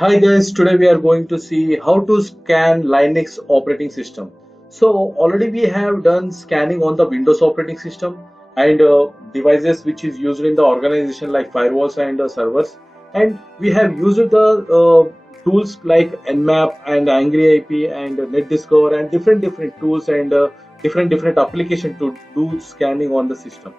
Hi guys, today we are going to see how to scan Linux operating system. So already we have done scanning on the Windows operating system and uh, devices which is used in the organization like firewalls and uh, servers and we have used the uh, tools like Nmap and Angry IP and NetDiscover and different different tools and uh, different different application to do scanning on the system.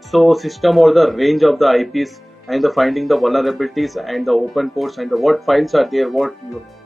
So system or the range of the IPs and the finding the vulnerabilities and the open ports and the what files are there, what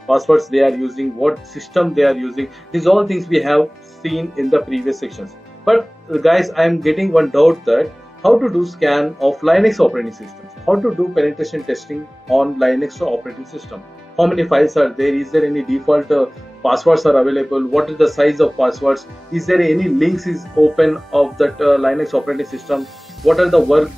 passwords they are using, what system they are using. These all things we have seen in the previous sections. But uh, guys, I am getting one doubt that how to do scan of Linux operating systems, how to do penetration testing on Linux operating system, how many files are there, is there any default uh, passwords are available, what is the size of passwords, is there any links is open of that uh, Linux operating system, what are the work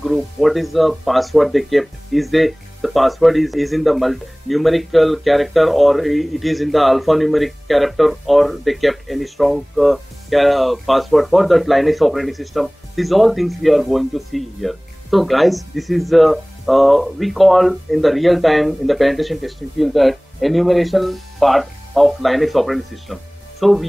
group what is the password they kept is they the password is, is in the multi numerical character or it is in the alphanumeric character or they kept any strong uh, uh, password for that linux operating system. These all things we are going to see here. So guys this is uh, uh we call in the real time in the penetration testing field that enumeration part of linux operating system. So we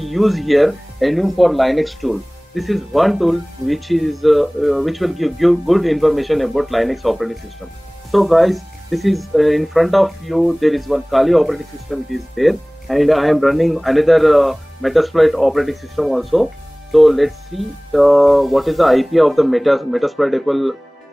use here enum4linux tool this is one tool which is uh, uh, which will give you good information about linux operating system. So guys this is uh, in front of you there is one kali operating system it is there. And i am running another uh, metasploit operating system also. So let's see uh, what is the ip of the meta metasploitable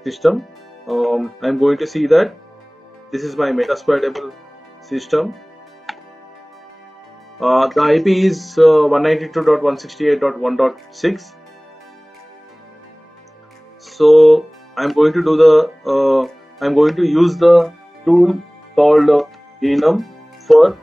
system. Um, i'm going to see that. This is my metasploitable system uh, the IP is uh, 192.168.1.6 so I'm going to do the uh, I'm going to use the tool called uh, enum for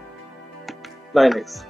Linux.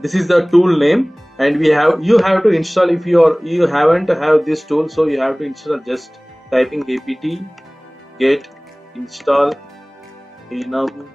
This is the tool name and we have you have to install if you are you haven't have this tool so you have to install just typing apt get install enum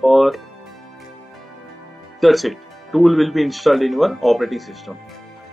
for that's it. Tool will be installed in your operating system.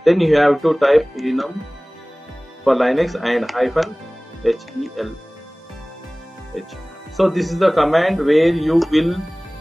Then you have to type enum for linux and hyphen hel h. So this is the command where you will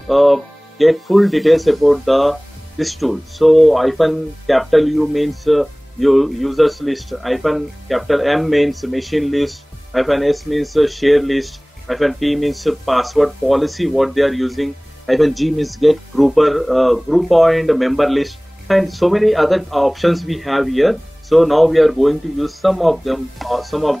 uh, get full details about the this tool. So hyphen capital u means uh, your users list. Hyphen capital m means machine list. Hyphen s means uh, share list. Hyphen p means uh, password policy what they are using g means get grouper uh, group point member list and so many other options we have here. So now we are going to use some of them uh, some of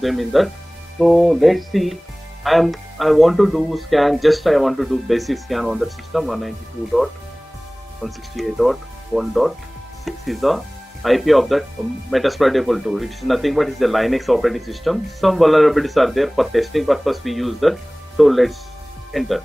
them in that. So let's see. I am i want to do scan just i want to do basic scan on the system. 192.168.1.6 is the ip of that um, metasploitable tool it is nothing but it's a linux operating system. Some vulnerabilities are there for testing purpose we use that. So let's enter.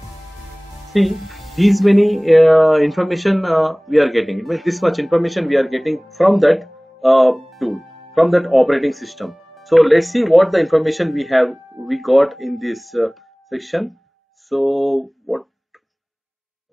See these many uh, information uh, we are getting. This much information we are getting from that uh, tool from that operating system. So let's see what the information we have we got in this uh, section. So what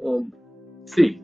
um, see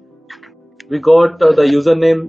we got uh, the username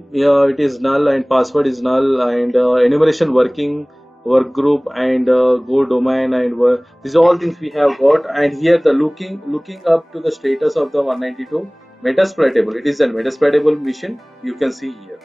it is null and password is null and uh, enumeration working work group and uh, go domain and work. These are all things we have got. And here the looking looking up to the status of the 192 metasploitable it is a metasploitable mission you can see here.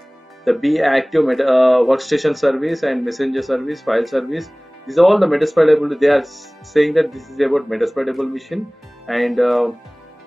The be active meta, uh, workstation service and messenger service file service these are all the metasploitable they are saying that this is about metasploitable mission and uh,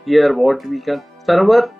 here what we can server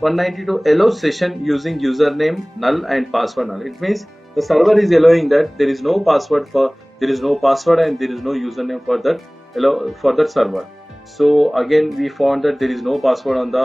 192 allows session using username null and password null. It means the server is allowing that there is no password for there is no password and there is no username for that allow for that server. So again we found that there is no password on the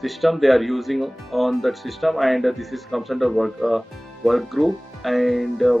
system. They are using on that system and uh, this is comes under work uh, work group. And uh,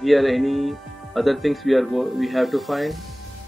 here any other things we are we have to find?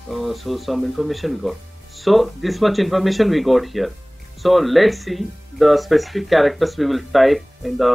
Uh, so some information we got. So this much information we got here. So let's see the specific characters we will type in the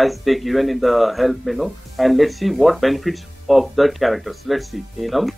as they given in the help menu. And let's see what benefits of that characters. Let's see. Enum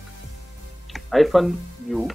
hyphen u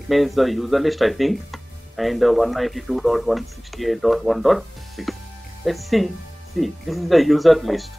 it means the user list i think and uh, 192.168.1.6 let's see. See this is the user list.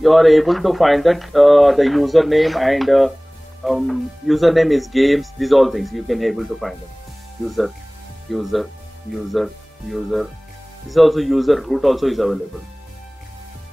You are able to find that uh, the username and uh, um, username is games these all things. You can able to find them. User user user user. This is also user root also is available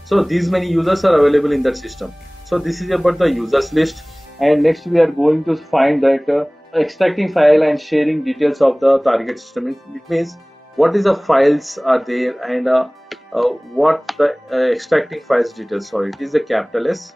so these many users are available in that system. So this is about the users list. And next we are going to find that uh, extracting file and sharing details of the target system. It means what is the files are there and uh, uh, what the uh, extracting files details sorry it is the capital S.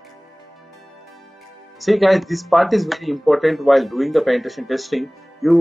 See guys this part is very important while doing the penetration testing you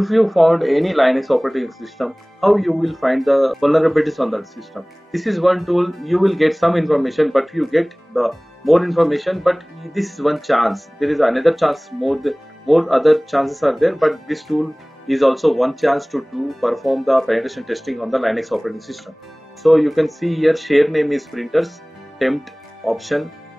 if you found any linux operating system how you will find the vulnerabilities on that system. This is one tool you will get some information but you get the more information but this is one chance. There is another chance more more other chances are there but this tool is also one chance to do perform the penetration testing on the linux operating system. So you can see here share name is printers temp option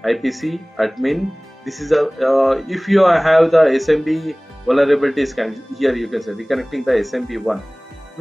ipc admin. This is a uh, if you have the smb vulnerabilities can here you can say reconnecting the smb1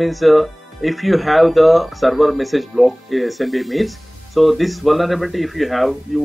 means uh, if you have the server message block uh, smb means so this vulnerability if you have you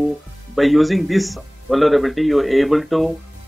by using this vulnerability you are able to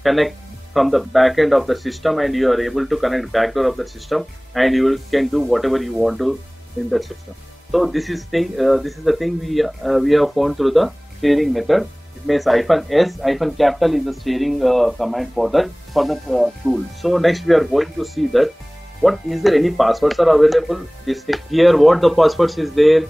connect from the back end of the system and you are able to connect backdoor of the system and you can do whatever you want to in that system. So this is thing uh, this is the thing we uh, we have found through the sharing method it means hyphen s hyphen capital is the sharing uh, command for that for the uh, tool. So next we are going to see that what is there any passwords are available? This here what the passwords is there?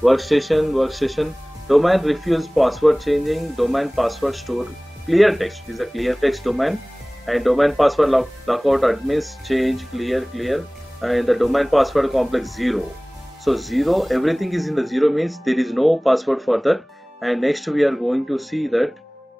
Workstation workstation domain refuse password changing domain password store clear text. Is a clear text domain and domain password lock, lockout admins change clear clear and the domain password complex zero. So zero everything is in the zero means there is no password for that and next we are going to see that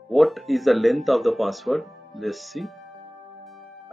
what is the length of the password. Let's see.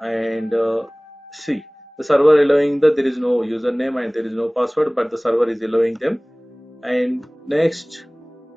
And uh, see the server allowing that there is no username and there is no password but the server is allowing them. And next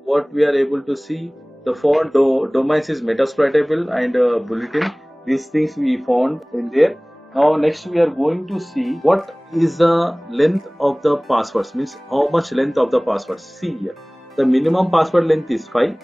what we are able to see the font do, domains is metasploitable and uh, bulletin. These things we found in there. Now next we are going to see what is the length of the passwords means how much length of the password see here the minimum password length is 5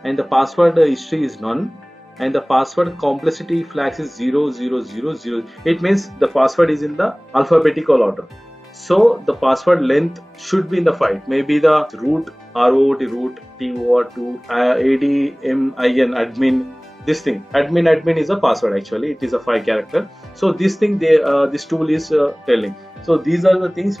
and the password history is none and the password complexity flags is 0000 it means the password is in the alphabetical order. So the password length should be in the 5 Maybe the root ROT root TOR2 ADMIN admin this thing. Admin admin is a password actually. It is a five character. So this thing they uh, this tool is uh, telling. So these are the things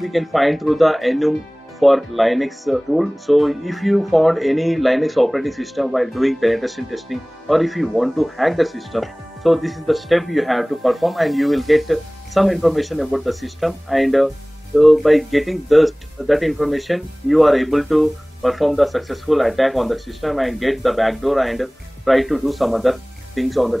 we can find through the enum for linux uh, tool so if you found any linux operating system while doing penetration testing or if you want to hack the system so this is the step you have to perform and you will get some information about the system and uh, so by getting this, that information, you are able to perform the successful attack on the system and get the backdoor and try to do some other things on the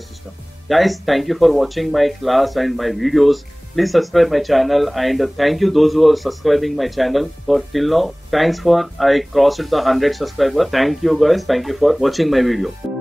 system. Guys, thank you for watching my class and my videos. Please subscribe my channel and thank you those who are subscribing my channel for till now. Thanks for I crossed the 100 subscriber. Thank you guys. Thank you for watching my video.